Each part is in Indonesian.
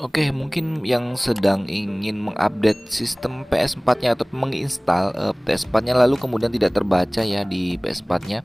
Oke, mungkin yang sedang ingin mengupdate sistem PS4-nya atau menginstal uh, PS4-nya lalu kemudian tidak terbaca ya di PS4-nya.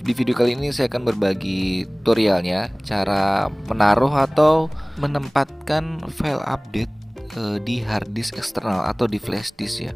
Di video kali ini saya akan berbagi tutorialnya cara menaruh atau menempatkan file update uh, di hard disk eksternal atau di flash disk ya.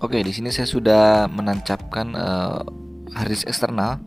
Oke, di sini saya sudah menancapkan uh, hard disk eksternal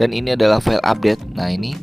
dan ini adalah file update. Nah, ini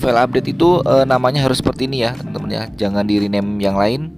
file update itu uh, namanya harus seperti ini ya teman-teman ya. Jangan di rename yang lain.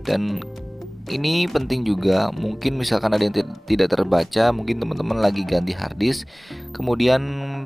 Dan ini penting juga mungkin misalkan ada yang tidak terbaca mungkin teman-teman lagi ganti harddisk kemudian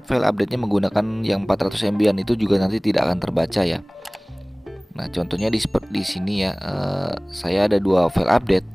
file update-nya menggunakan yang 400 MB itu juga nanti tidak akan terbaca ya. Nah contohnya di di sini ya uh, saya ada dua file update.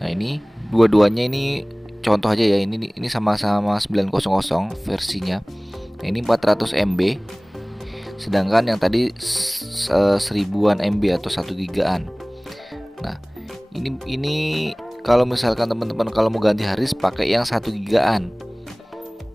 Nah ini dua-duanya ini contoh aja ya ini ini sama-sama 900 versinya ini 400 MB. Sedangkan yang tadi seribuan MB atau 1 gigaan. Nah, ini ini kalau misalkan teman-teman kalau mau ganti haris pakai yang 1 gigaan.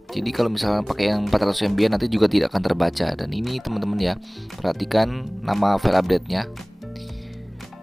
Jadi kalau misalkan pakai yang 400 MB nanti juga tidak akan terbaca dan ini teman-teman ya perhatikan nama file update-nya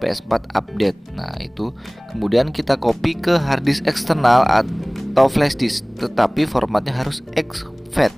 PS4 update. Nah, itu kemudian kita copy ke hard disk eksternal atau flash disk, tetapi formatnya harus exFAT.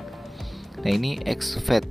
Nah ini exFAT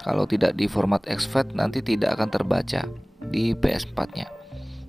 Kalau tidak di format exFAT nanti tidak akan terbaca di PS4 nya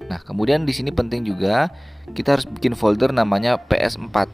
Nah kemudian di sini penting juga kita harus bikin folder namanya PS4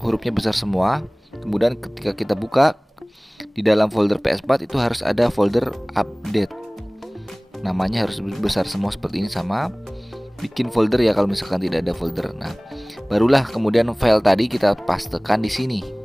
Hurufnya besar semua. Kemudian ketika kita buka di dalam folder PS4 itu harus ada folder update. Namanya harus besar semua seperti ini sama bikin folder ya kalau misalkan tidak ada folder. Nah, barulah kemudian file tadi kita pastekan di sini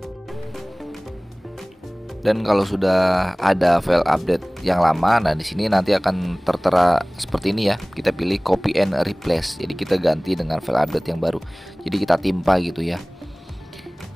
dan kalau sudah ada file update yang lama nah di sini nanti akan tertera seperti ini ya. Kita pilih copy and replace. Jadi kita ganti dengan file update yang baru. Jadi kita timpa gitu ya.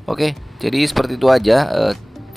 Oke jadi seperti itu aja e,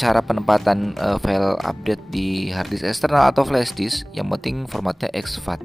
cara penempatan e, file update di hard disk eksternal atau flash disk. Yang penting formatnya exFAT.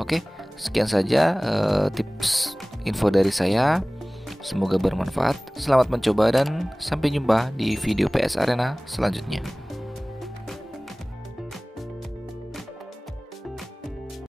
Oke sekian saja e, tips info dari saya Semoga bermanfaat. Selamat mencoba dan sampai jumpa di video PS Arena selanjutnya.